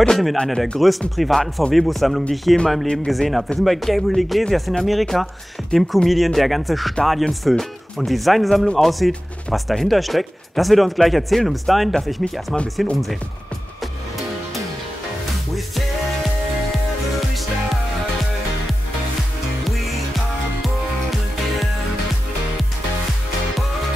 Heute sind wir in einer der größten privaten VW-Bussammlungen, die ich je in meinem Leben gesehen habe. Wir sind bei Gabriel Iglesias in Amerika, dem Comedian, der ganze Stadien füllt. Und wie seine Sammlung aussieht, was dahinter steckt, das wird er uns gleich erzählen. Und bis dahin darf ich mich erstmal ein bisschen umsehen.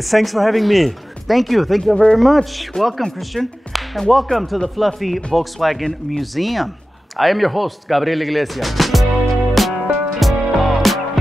Gabriel, thanks for having me. Thank you. Thank you very much. Welcome, Christian. And welcome to the Fluffy Volkswagen Museum. I am your host, Gabriel Iglesias.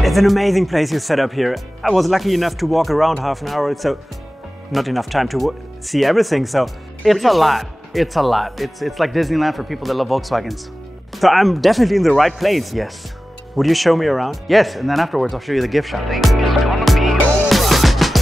It's an amazing place you set up here. I was lucky enough to walk around half an hour, so not enough time to see everything. So it's a lot. It's a lot. It's it's like Disneyland for people that love Volkswagens. So I'm definitely in the right place. Yes. Would you show me around? Yes, and then afterwards I'll show you the gift shop.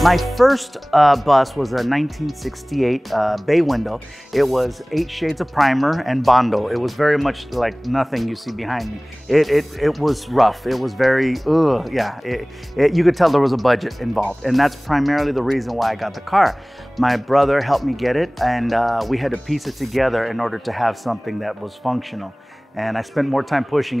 My first uh, bus was a 1968 uh, bay window. It was eight shades of primer and Bondo. It was very much like nothing you see behind me. It, it, it was rough. It was very, ugh, yeah. It, it, you could tell there was a budget involved. And that's primarily the reason why I got the car. My brother helped me get it and uh, we had to piece it together in order to have something that was functional and I spent more time pushing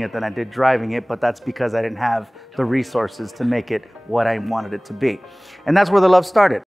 it than I did driving it, but that's because I didn't have the resources to make it what I wanted it to be. And that's where the love started.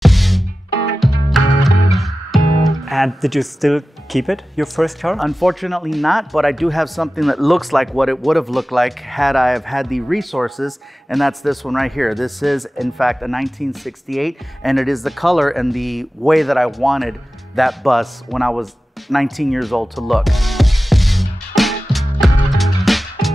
And did you still keep it, your first car? Unfortunately not, but I do have something that looks like what it would have looked like had I have had the resources, and that's this one right here. This is, in fact, a 1968, and it is the color and the way that I wanted that bus when I was 19 years old to look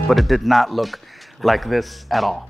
but it did not look like this at all.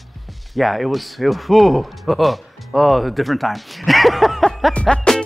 Yeah, it was, it, ooh, oh, oh, a different time.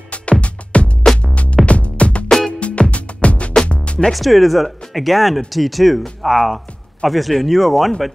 Next to it is, a, again, a T2. Uh, obviously a newer one, but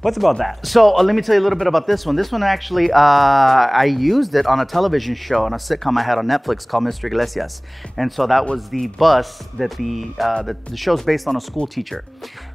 What's about that? So uh, let me tell you a little bit about this one. This one actually, uh, I used it on a television show, on a sitcom I had on Netflix called Mr. Iglesias. And so that was the bus that the, uh, the, the show's based on a school teacher.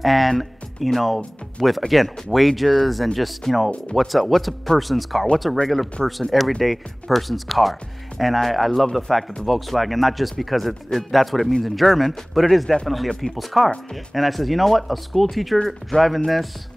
And, you know, with, again, wages and just, you know, what's a, what's a person's car? What's a regular person, everyday person's car? And I, I, love the fact that the Volkswagen, not just because it, it, that's what it means in German, but it is definitely a people's car. Yeah. And I says, you know what? A school teacher driving this,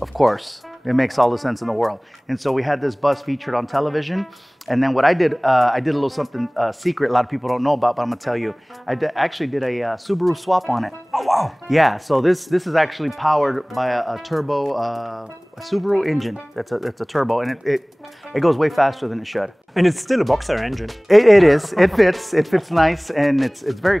of course. It makes all the sense in the world. And so we had this bus featured on television. And then what I did, uh, I did a little something uh, secret a lot of people don't know about, but I'm gonna tell you. I actually did a uh, Subaru swap on it. Oh, wow. Yeah, so this this is actually powered by a, a turbo, uh, a Subaru engine. That's a, that's a turbo, and it, it, it goes way faster than it should. And it's still a boxer engine. it, it is, it fits, it fits nice, and it's, it's very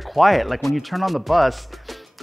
quiet. Like when you turn on the bus,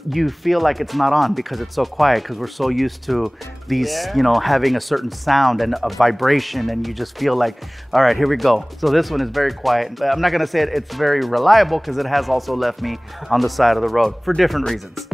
you feel like it's not on because it's so quiet because we're so used to these, yeah. you know, having a certain sound and a vibration and you just feel like, all right, here we go. So this one is very quiet. I'm not gonna say it, it's very reliable because it has also left me on the side of the road for different reasons.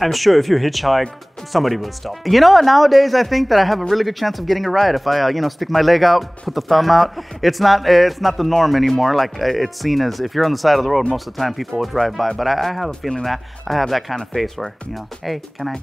I'm sure if you hitchhike, somebody will stop. You know, nowadays I think that I have a really good chance of getting a ride if I, uh, you know, stick my leg out, put the thumb out. it's not, it's not the norm anymore. Like uh, it's seen as if you're on the side of the road, most of the time people will drive by. But I, I have a feeling that I have that kind of face where, you know, hey, can I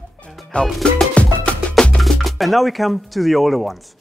help? And now we come to the older ones.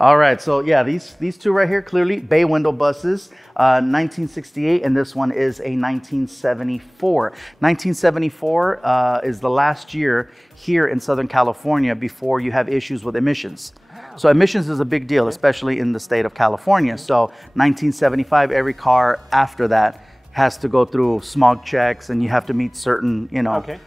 All right, so yeah, these, these two right here, clearly bay window buses, uh, 1968, and this one is a 1974. 1974 uh, is the last year here in Southern California before you have issues with emissions. So emissions is a big deal, especially in the state of California. So 1975, every car after that has to go through smog checks and you have to meet certain, you know, okay.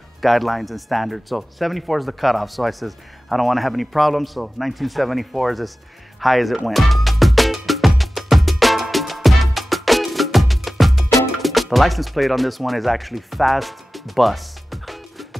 guidelines and standards. So 74 is the cutoff. So I says, I don't want to have any problems. So 1974 is this high as it went. The license plate on this one is actually fast bus.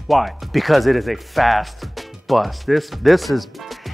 Why? Because it is a fast bus. This this is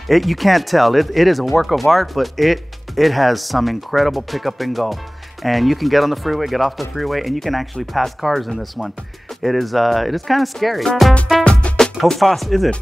it, you can't tell. It, it is a work of art, but it it has some incredible pickup and go. And you can get on the freeway, get off the freeway, and you can actually pass cars in this one. It is uh, it is kind of scary. How fast is it?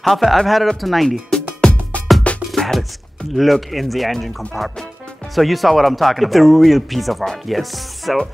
How fast? I've had it up to 90. I had a look in the engine compartment. So you saw what I'm talking about. It's a real piece of art. Yes. It's so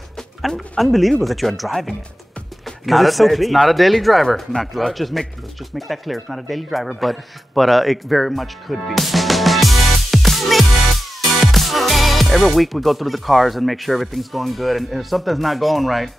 un- unbelievable that you are driving it. Not it's a, so it's not a daily driver. Not, let's just make let's just make that clear. It's not a daily driver, but but uh, it very much could be. Every week we go through the cars and make sure everything's going good. And, and if something's not going right,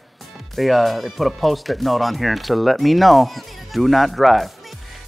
they uh, they put a post-it note on here to let me know, do not drive.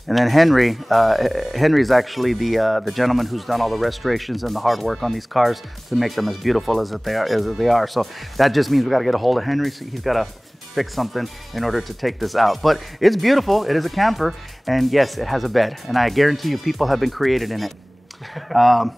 And then Henry, uh, Henry's actually the uh, the gentleman who's done all the restorations and the hard work on these cars to make them as beautiful as they are. As they are. So that just means we got to get a hold of Henry. So he's got to fix something in order to take this out. But it's beautiful. It is a camper, and yes, it has a bed. And I guarantee you, people have been created in it. Um,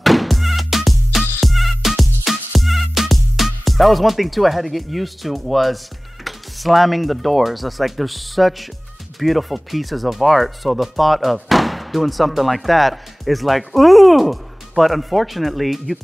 that was one thing too. I had to get used to was slamming the doors. It's like there's such beautiful pieces of art. So the thought of doing something like that is like, ooh. But unfortunately, you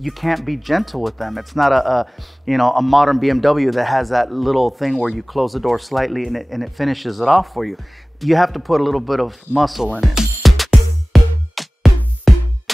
you can't be gentle with them. It's not a, a you know a modern BMW that has that little thing where you close the door slightly and it, and it finishes it off for you. You have to put a little bit of muscle in it.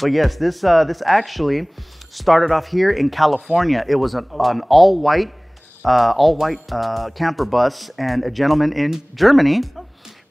But yes, this uh, this actually started off here in California. It was an, an all white uh, all white uh, camper bus, and a gentleman in Germany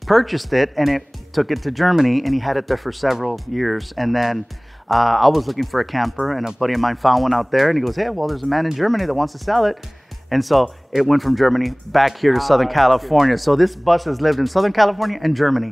purchased it and it took it to Germany, and he had it there for several years. And then uh, I was looking for a camper, and a buddy of mine found one out there, and he goes, "Hey, well, there's a man in Germany that wants to sell it." And so it went from Germany back here to Southern California. So this bus has lived in Southern California and Germany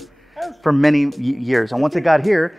for many years. And once it got here,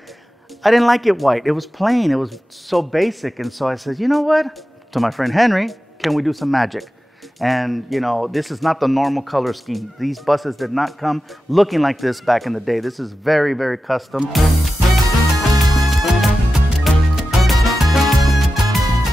I didn't like it white. It was plain. It was so basic. And so I said, you know what? To my friend Henry, can we do some magic? And you know, this is not the normal color scheme. These buses did not come looking like this back in the day. This is very, very custom.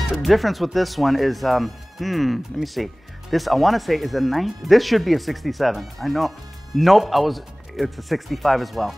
The difference with this one is, um, hmm, let me see. This I want to say is a nine. This should be a 67. I know. Nope, I was. It's a 65 as well.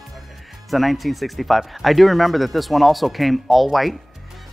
It's a 1965. I do remember that this one also came all white.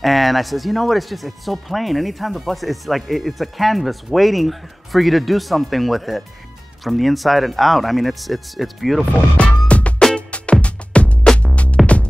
And I says, you know what? It's just, it's so plain. Anytime the bus, it's like, it- it's a canvas waiting for you to do something with it from the inside and out. I mean, it's, it's, it's beautiful.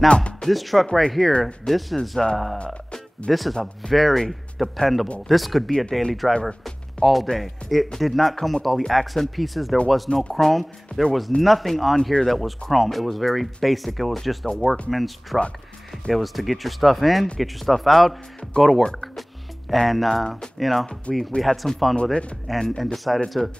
Now, this truck right here, this is, uh, this is a very dependable. This could be a daily driver all day. It did not come with all the accent pieces. There was no chrome. There was nothing on here that was chrome. It was very basic. It was just a workman's truck. It was to get your stuff in, get your stuff out, go to work. And uh, you know, we we had some fun with it and and decided to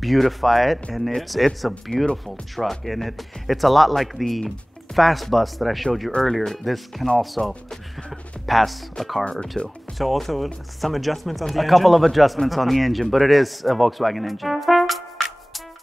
beautify it. And it's it's a beautiful truck. And it it's a lot like the fast bus that I showed you earlier. This can also pass a car or two. So also some adjustments on the engine? A couple of adjustments on the engine, but it is a Volkswagen engine.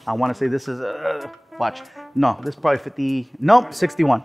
I want to say this is a watch. No, this is probably 50. Nope, 61.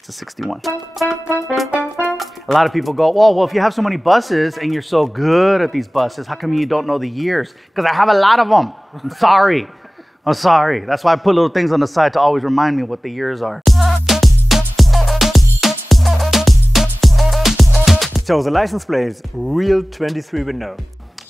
It's a 61. A lot of people go, well, well, if you have so many buses and you're so good at these buses, how come you don't know the years? Because I have a lot of them. I'm sorry. I'm sorry. That's why I put little things on the side to always remind me what the years are. So the license plate is real 23 window.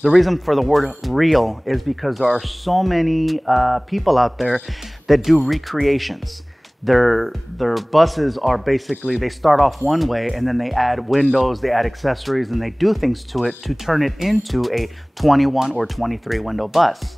The reason for the word real is because there are so many uh, people out there that do recreations. Their, their buses are basically, they start off one way and then they add windows, they add accessories, and they do things to it to turn it into a 21 or 23 window bus.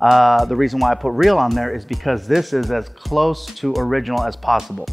Uh, the reason why I put real on there is because this is as close to original as possible.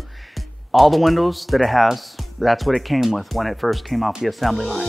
All the windows that it has, that's what it came with when it first came off the assembly line.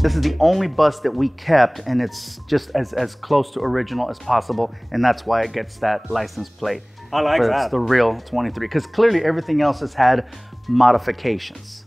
This is the only bus that we kept, and it's just as, as close to original as possible, and that's why it gets that license plate. I like But that. It's the real 23, because clearly everything else has had modifications.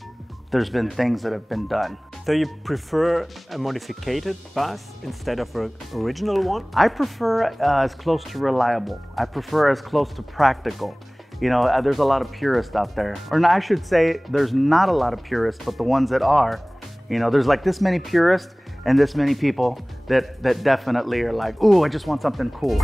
There's been things that have been done. So you prefer a modified bus instead of an original one? I prefer uh, as close to reliable. I prefer as close to practical. You know, uh, there's a lot of purists out there. Or I should say there's not a lot of purists, but the ones that are, you know, there's like this many purists and this many people that, that definitely are like, ooh, I just want something cool.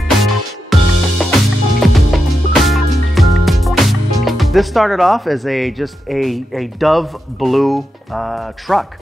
This started off as a just a, a dove blue uh, truck.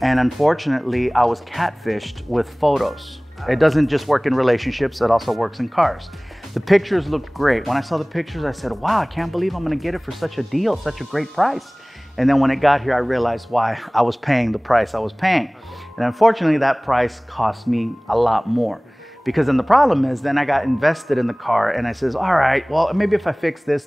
And unfortunately, I was catfished with photos. It doesn't just work in relationships, it also works in cars. The pictures looked great. When I saw the pictures, I said, wow, I can't believe I'm gonna get it for such a deal, such a great price. And then when it got here, I realized why I was paying the price I was paying. And unfortunately, that price cost me a lot more. Because then the problem is, then I got invested in the car and I says, all right, well, maybe if I fix this,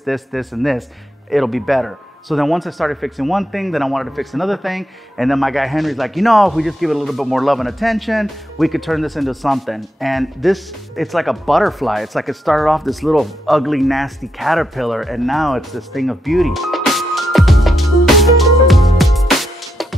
this, this, and this, it'll be better. So then once I started fixing one thing, then I wanted to fix another thing. And then my guy Henry's like, you know, if we just give it a little bit more love and attention, we could turn this into something. And this, it's like a butterfly. It's like it started off this little ugly, nasty caterpillar, and now it's this thing of beauty.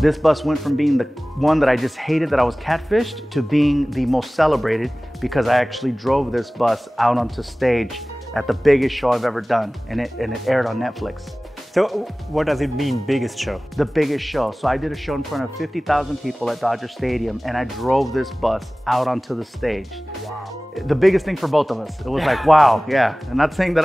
This bus went from being the one that I just hated that I was catfished to being the most celebrated because I actually drove this bus out onto stage at the biggest show I've ever done and it, and it aired on Netflix. So what does it mean, biggest show? The biggest show. So I did a show in front of 50,000 people at Dodger Stadium and I drove this bus out onto the stage. Wow. The biggest thing for both of us. It was like, wow, yeah. I'm not saying that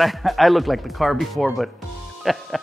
I, I looked like the car before, but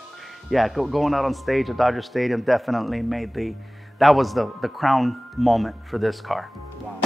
yeah, go, going out on stage at Dodger Stadium definitely made the, that was the, the crown moment for this car. Wow.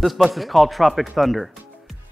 This bus is called Tropic Thunder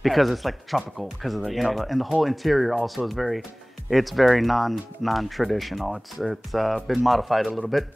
because it's like tropical because of the, you know, the, and the whole interior also is very, it's very non, non-traditional. It's, it's uh, been modified a little bit.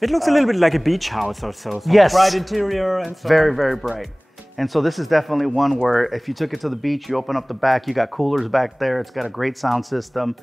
It looks uh, a little bit like a beach house or so. yes. Bright interior and so Very, very bright. And so this is definitely one where if you took it to the beach, you open up the back, you got coolers back there. It's got a great sound system.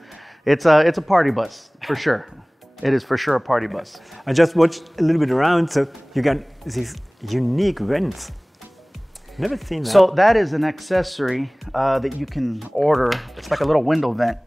It's a, it's a party bus for sure. It is for sure a party bus. I just watched a little bit around. So you got these unique vents. Never seen that. So that is an accessory uh, that you can order. It's like a little window vent.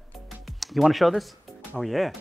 You want to show this? Oh yeah.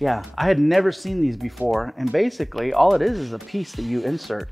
Yeah, I had never seen these before. And basically all it is is a piece that you insert.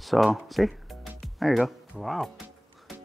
So see, there you go. Wow,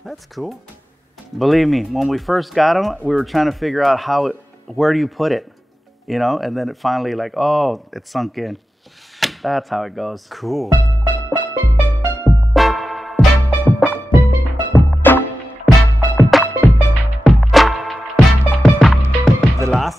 that's cool. Believe me, when we first got them, we were trying to figure out how, it, where do you put it? You know, and then it finally like, oh, it sunk in. That's how it goes. Cool.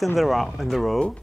Last in the, row, in the row,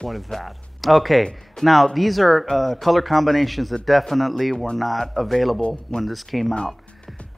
what is that? Okay, now these are uh, color combinations that definitely were not available when this came out.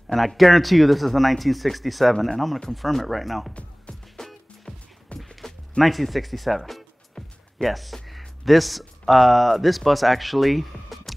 And I guarantee you this is a 1967, and I'm gonna confirm it right now. 1967. Yes. This, uh, this bus actually,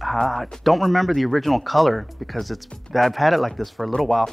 I uh, don't remember the original color because it's I've had it like this for a little while.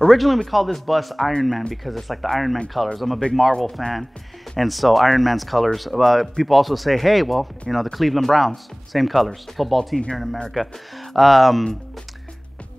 Originally we called this bus Iron Man because it's like the Iron Man colors. I'm a big Marvel fan and so Iron Man's colors. Uh, people also say, hey, well, you know, the Cleveland Browns, same colors, football team here in America. Um,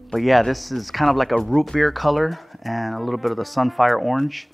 but yeah, this is kind of like a root beer color and a little bit of the Sunfire orange.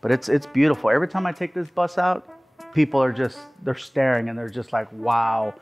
But it's, it's beautiful. Every time I take this bus out, people are just, they're staring and they're just like, wow.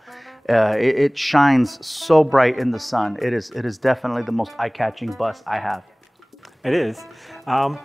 Uh, it, it, shines so bright in the sun. It is, it is definitely the most eye-catching bus I have. It is. Um,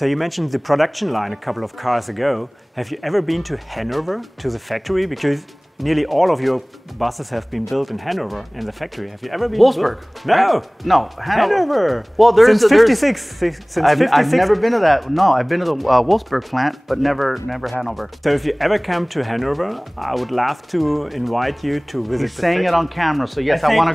so you mentioned the production line a couple of cars ago. Have you ever been to Hanover, to the factory? Because nearly all of your buses have been built in Hanover in the factory. Have you ever been? To Wolfsburg. No. No, Hanover. Hanover. Well, there's since a, 56. Since I've, 56. I've never been to that. No, I've been to the uh, Wolfsburg plant, but never, never Hanover. So if you ever come to Hanover, I would love to invite you to visit. He's saying it on camera, so yes, I, I want to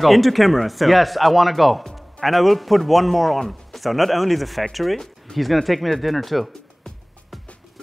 go. Into camera. So. Yes, I want to go. And I will put one more on. So not only the factory. He's going to take me to dinner too.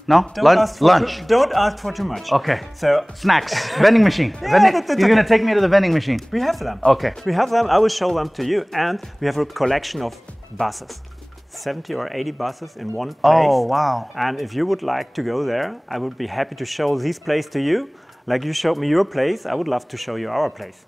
No? Don't lunch? lunch. Too, don't ask for too much. Okay. So Snacks. vending machine. yeah, vending, that's, that's he's okay. going to take me to the vending machine. We have them. Okay. We have them. I will show them to you. And we have a collection of buses. 70 or 80 buses in one oh, place. Oh, wow. And if you would like to go there, I would be happy to show this place to you. Like you showed me your place, I would love to show you our place.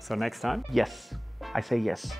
So next time? Yes. I say yes.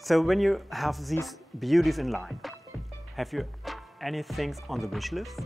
So when you have these beauties in line, have you any things on the wish list?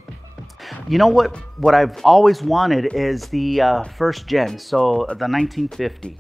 You know what? What I've always wanted is the uh, first gen, so the 1950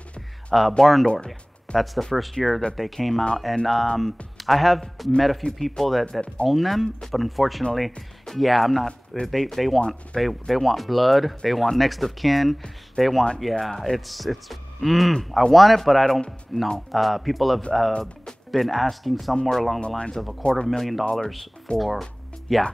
uh, barn door. Yeah. That's the first year that they came out, and um, I have met a few people that, that own them, but unfortunately, yeah, I'm not. They, they want they they want blood. They want next of kin. They want yeah. It's it's. Mm, I want it, but I don't know. Uh, people have uh, been asking somewhere along the lines of a quarter of a million dollars for yeah.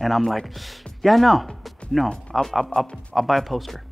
And I'm like, yeah, no, no, I'll, I'll, I'll, I'll buy a poster.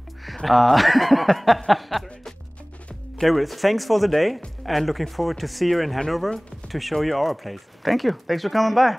Uh, Gabriel, thanks for the day and looking forward to see you in Hanover to show you our place. Thank you. Thanks for coming by.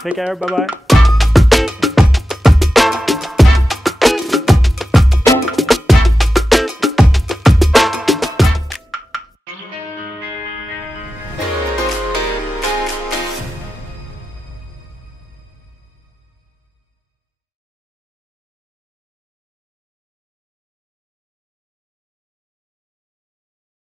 Take care. Bye bye.